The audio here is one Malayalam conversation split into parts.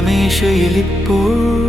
മേശയിലിപ്പോൾ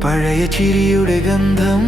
പഴയ ചിരിയുടെ ഗന്ധം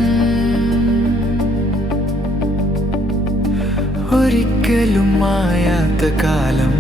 ഒരിക്കലും മായാത്ത കാലം.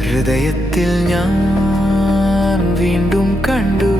ഹൃദയത്തിൽ ഞാൻ വീണ്ടും കണ്ടു.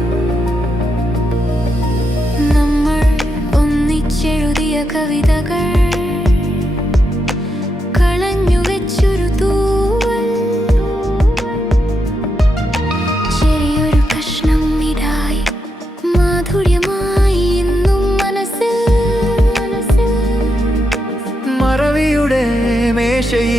നമ്മൾ ഒന്നിച്ചെഴുതിയ കവിതകൾ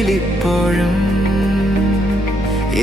ഇപ്പോഴും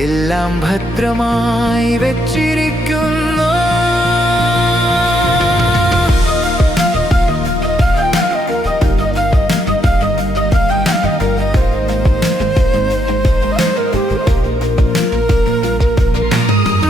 എല്ലാം ഭദ്രമായി വെച്ചിരിക്കുന്നു.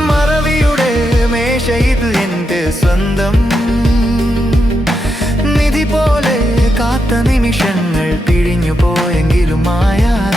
മറവിയുടെ മേശ ഇത് എന്റെ സ്വന്തം. നിധി പോലെ കാത്ത നിമിഷങ്ങൾ പിഴിഞ്ഞു പോയെങ്കിലും മായാതെ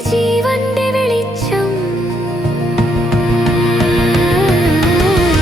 ജീവന്റെ വെളിച്ചം.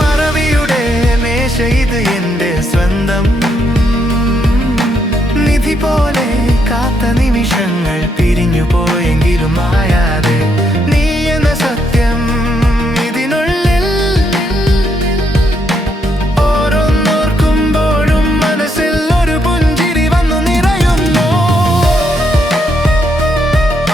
മറവിയുടെ മേശ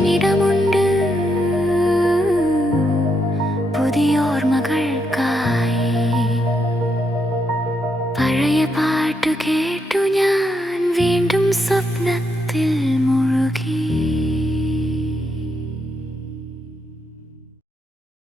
என்னிடமுன்